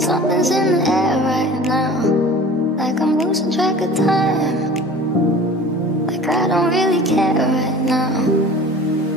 Something's in the air right now. Like I'm losing track of time. Like I don't really care right now.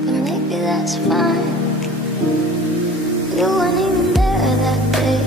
But maybe that's fine. You weren't even there that day.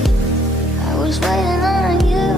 I was waiting on you.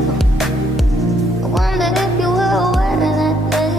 I wondered if you were aware that day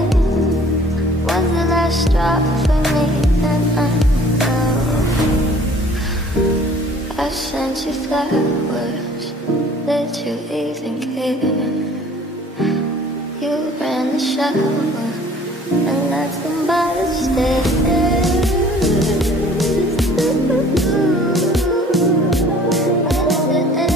was the last drop for me. And I know I sent you flowers. You even care? You ran the show and left them by the Maybe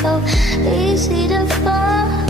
so easy to find.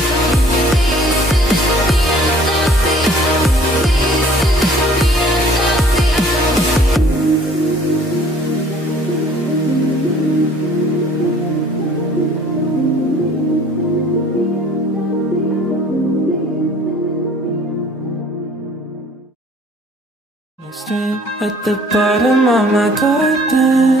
Stream at the bottom of my garden.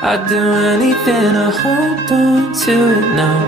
I'd do anything to hold on to it now.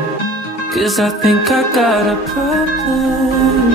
Cause I think I got a problem.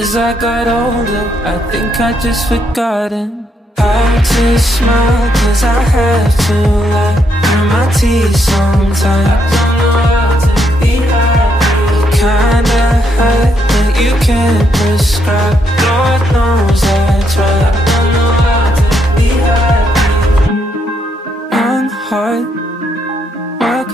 As I got older, I think I just forgotten how to smile. Cause I have to lie through my teeth sometimes. I don't know how to be happy. Kinda high that you can't prescribe.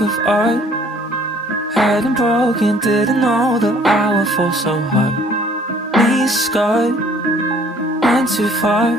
Of art. Hadn't broken, didn't know that I would fall so hard. Knees scarred, went too far.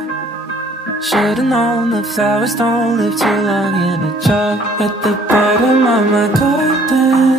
Should've known the flowers don't live too long in a jar. At the bottom of my garden,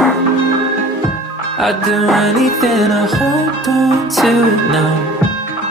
I'd do anything to hold on to it now.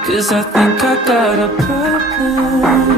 Cause I think I got a problem.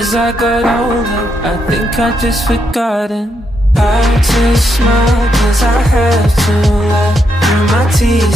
As I got older, I think I just forgotten how to smile. Cause I have to lie through my teeth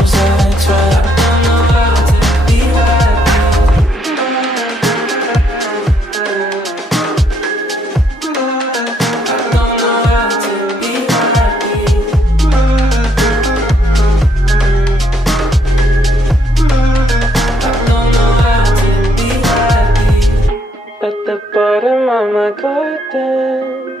At the bottom of my garden,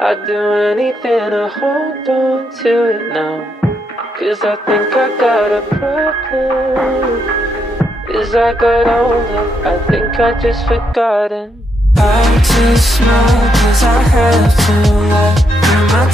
I'd do anything to hold on to it now. Cause I think I got a problem. As I got older, I think I just forgotten how to smile. Cause I have to lie through my